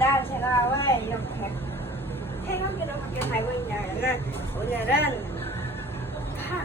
반갑습니다. 제가 왜 이렇게 태극기를 밖에 달고 있냐면은 오늘은 파,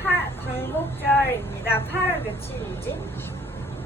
파, 광복절입니다. 8월 며칠이지?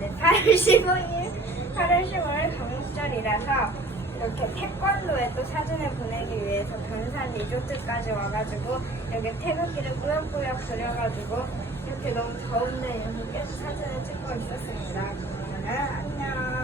네, 8월 15일, 8월 15일 광복절이라서 이렇게 태권도에 또 사진을 보내기 위해서 변산 리조트까지 와가지고 여기 태극기를 꾸역꾸역 그려가지고 이렇게 너무 더운데 이렇게 계속 사진을 찍고 있었습니다. 그러면은 안녕.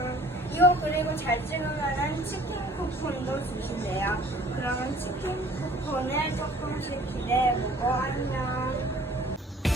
이거 그리고 잘 찍으면은 치킨 쿠폰도 주신대요. 그러면 치킨 쿠폰을 조금씩 기대해보고 안녕.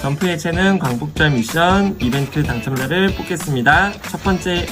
점프 예체능 광복절 미션 이벤트 당첨자를 뽑겠습니다. 첫 번째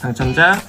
당첨자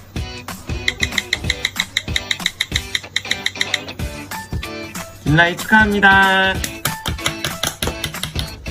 김라이 축하합니다.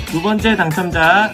두 번째 당첨자